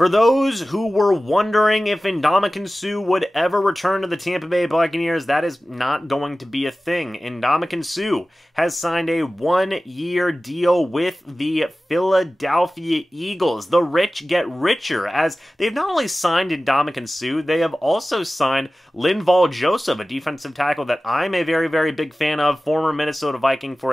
For those who were wondering if Ndamukong Suh would ever return to the Tampa Bay Buccaneers, that is not going to be a thing. Ndamukong Suh has signed a one-year deal with the Philadelphia Eagles. The rich get richer, as they've not only signed Ndamukong Suh, they have also signed Linval Joseph, a defensive tackle that I'm a very, very big fan of, former Minnesota Viking for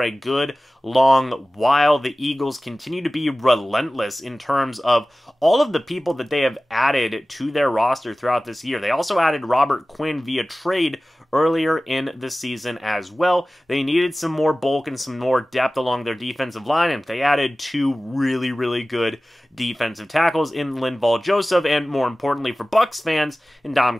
a good long while. The Eagles continue to be relentless in terms of all of the people people that they have added to their roster throughout this year. They also added Robert Quinn via trade earlier in the season as well. They needed some more bulk and some more depth along their defensive line, and they added two really, really good defensive tackles in Linval Joseph, and more importantly for Bucs fans, in Dom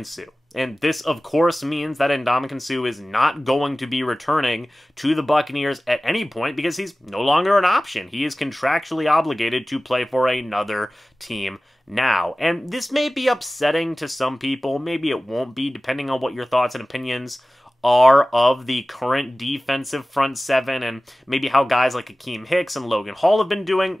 Suh. And this, of course, means that Ndamukong Suh is not going to be returning to the Buccaneers at any point because he's no longer an option. He is contractually obligated to play for another team now. And this may be upsetting to some people, maybe it won't be, depending on what your thoughts and opinions are of the current defensive front seven and maybe how guys like Akiem Hicks and Logan Hall have been doing.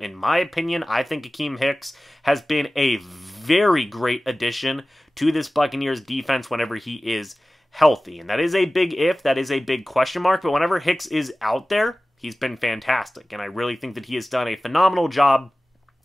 In my opinion, I think Akiem Hicks has been a very great addition to this Buccaneers defense whenever he is healthy. And that is a big if, that is a big question mark, but whenever Hicks is out there, he's been fantastic. And I really think that he has done a phenomenal job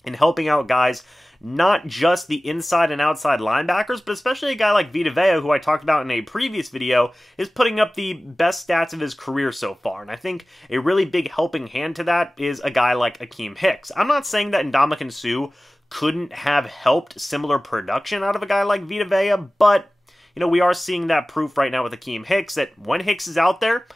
in helping out guys not just the inside and outside linebackers, but especially a guy like Vita Vea, who I talked about in a previous video, is putting up the best stats of his career so far. And I think a really big helping hand to that is a guy like Akiem Hicks. I'm not saying that Ndamukong Suh couldn't have helped similar production out of a guy like Vita Vea, but you know, we are seeing that proof right now with Akiem Hicks that when Hicks is out there,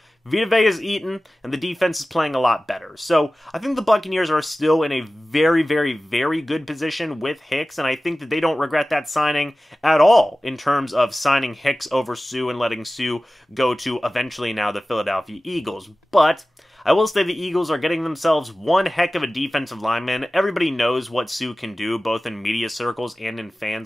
Vita Vea is eaten, and the defense is playing a lot better. So I think the Buccaneers are still in a very, very, very good position with Hicks, and I think that they don't regret that signing at all in terms of signing Hicks over Suh and letting Suh go to eventually now the Philadelphia Eagles. But I will say the Eagles are getting themselves one heck of a defensive lineman. Everybody knows what Suh can do, both in media circles and in fan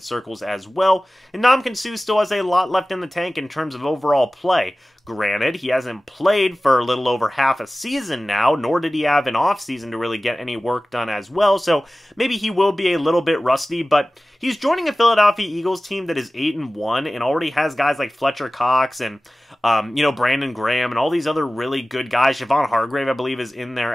circles as well. And Ndamukong Suh still has a lot left in the tank in terms of overall play. Granted, he hasn't played for a little over half a season now, nor did he have an offseason to really get any work done as well, so maybe he will be a little bit rusty, but he's joining a Philadelphia Eagles team that is 8 and 1 and already has guys like Fletcher Cox and um, you know, Brandon Graham and all these other really good guys. Javon Hargrave, I believe, is in there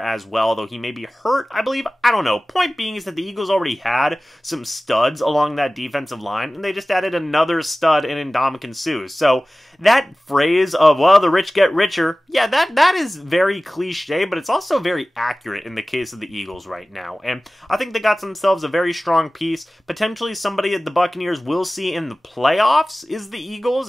as well, though he may be hurt, I believe. I don't know. Point being is that the Eagles already had some studs along that defensive line, and they just added another stud in Ndamukong Suh. So that phrase of, well, the rich get richer, yeah, that, that is very cliche, but it's also very accurate in the case of the Eagles right now. And I think they got themselves a very strong piece. Potentially somebody that the Buccaneers will see in the playoffs is the Eagles.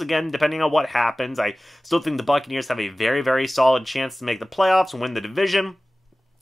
Again, depending on what happens. I Still think the Buccaneers have a very, very solid chance to make the playoffs and win the division.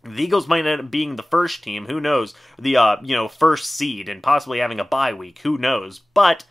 The Eagles might end up being the first team, who knows? The uh, you know, first seed and possibly having a bye week, who knows? But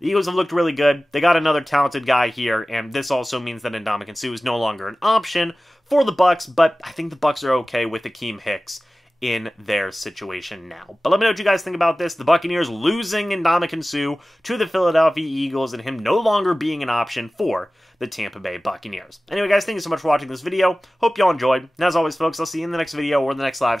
the Eagles have looked really good. They got another talented guy here, and this also means that Ndamukong Suh is no longer an option for the Bucs, but I think the Bucs are okay with Akiem Hicks in their situation now. But let me know what you guys think about this. The Buccaneers losing Ndamukong Suh to the Philadelphia Eagles and him no longer being an option for the Tampa Bay Buccaneers. Anyway, guys, thank you so much for watching this video. Hope y'all enjoyed. And as always, folks, I'll see you in the next video or the next live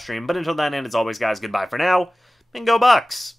stream. But until then, and as always, guys, goodbye for now, and go Bucs!